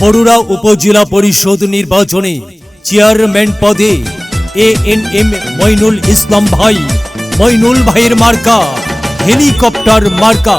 বরুড়া উপজেলা পরিষদ নির্বাচনে চেয়ারম্যান পদে A N M Mainul Islam ভাই, মইনুল ভাইয়ের মার্কা, হেলিকপ্টার মার্কা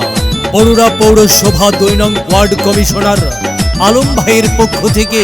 বরুড়া পৌরসভা দুই নং ওয়ার্ড কমিশনার আলম ভাইয়ের পক্ষ থেকে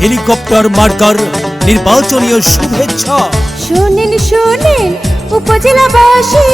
হেলিকপ্টার মার্কার নির্বাচনীয় শুভেচ্ছা। শোনেন শোনেন, উপজেলাবাসী,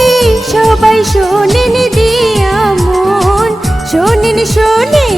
সবাই শোনেন দিয়া মন। শোনেন শোনেন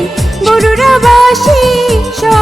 বড়ুরাবাসী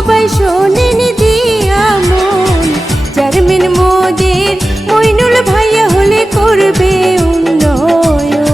সবাই শোনেন দিয়া মন। চেয়ারম্যান মোদের মইনুল ভাইয়া হলে করবে উন্নয়ন।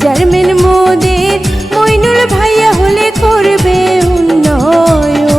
চেয়ারম্যান মোদের মইনুল ভাইয়া হলে করবে উন্নয়ন।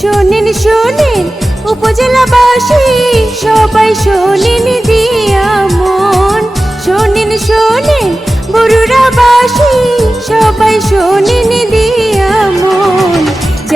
শোনেন শোনেন, উপজেলাবাসী, সবাই শোনেন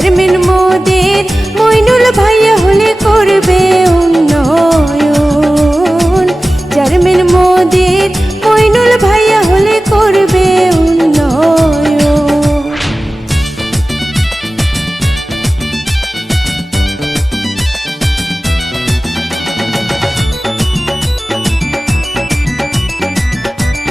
চেয়ারম্যান মোদের মইনুল ভাইয়া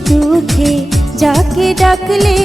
দুঃখে যাকে ডাকলে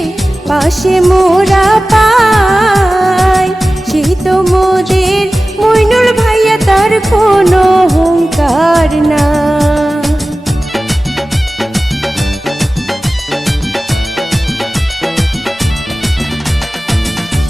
পাশে মোরা পাই সেই তো মোদের মইনুল ভাইয়া, তার কোনো অহংকার না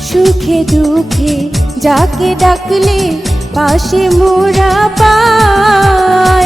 সুখে দুঃখে যাকে ডাকলে পাশে মোরা পাই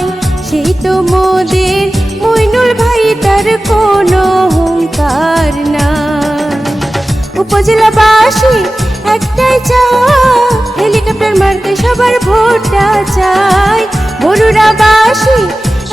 একটাই চাই হেলিকপ্টার মারতে সবার ভোটটা চাই। বরুড়াবাসী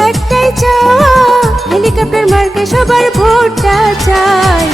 একটাই চাই হেলিকপ্টার মারতে সবার ভোটটা চাই।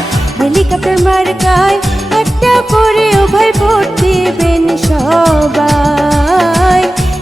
হেলিকপ্টার মার্কায় একটা করে উভয় ভোট দেবেন সবাই।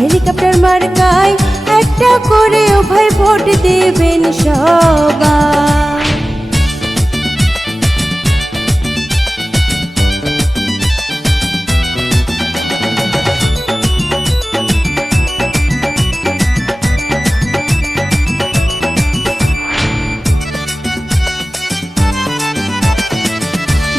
হেলিকপ্টার মার্কায় একটা করে উভয় ভোট দেবেন সবাই।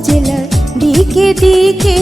উপজেলার দিকে দিকে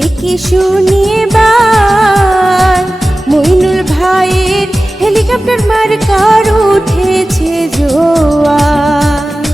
একে শুনিয়ে বার মইনুল ভাইয়ের হেলিকপ্টার মার্কার উঠেছে জোয়ার।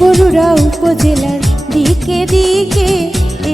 বরুড়া উপজেলার দিকে দিকে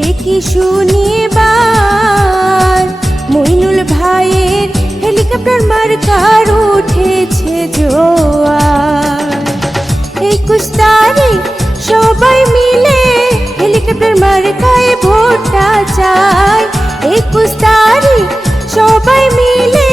একই শুনিয়ে হেলিকপ্টার মার্কার উঠেছে জোয়ার। একুশ তারিখ সবাই মিলে হেলিকপ্টার মার্কায় ভোটটা চাই। একুশ তারিখ সবাই মিলে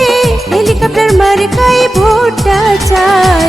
হেলিকপ্টার মার্কায় ভোটটা চাই।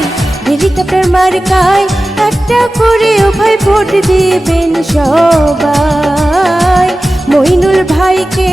হেলিকপ্টার মার্কায় একটা করে উভয় ভোট দেবেন সবাই। মইনুল ভাইকে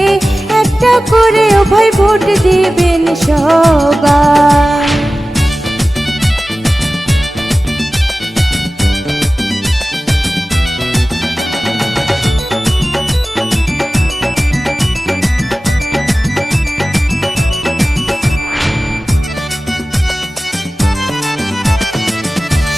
করে ভোট দেবেন সবাই।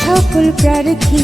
সকল প্রার্থী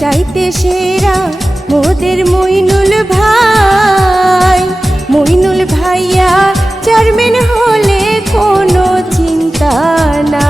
চাইতে সেরা মোদের মইনুল ভাই। মইনুল ভাইয়া চেয়ারম্যান হলে কোনো চিন্তা না।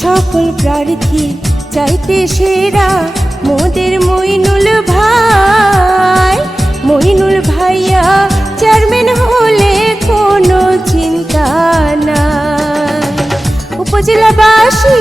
সকল প্রার্থী চাইতে সেরা মোদের মইনুল ভাই। মইনুল ভাইয়া চেয়ারম্যান হলে কোনো চিন্তা নাই। উপজেলাবাসী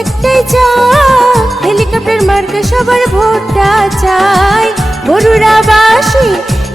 একটাই চাই মার্কে সবার ভোটটা চাই। বরুড়াবাসী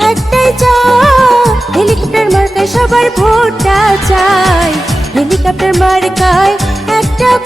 একটাই চাই। হেলিকপ্টার মার্কায় সবার ভোটটা চাই। হেলিকপ্টার মার্কায় একটা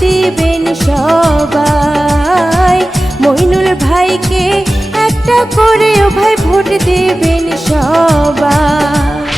দেবেন সবাই। মইনুল ভাইকে একটা করেও ভাই ভোট দেবেন সবাই।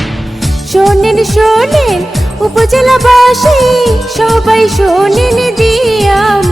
শোনেন শোনেন, উপজেলাবাসী, সবাই শোনেন দিয়া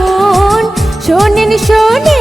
শোনে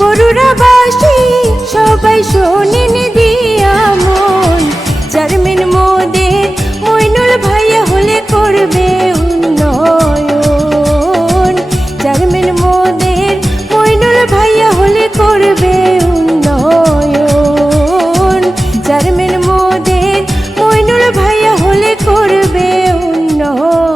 গরুরা বাসে সবাই শোনেন দিয়া মন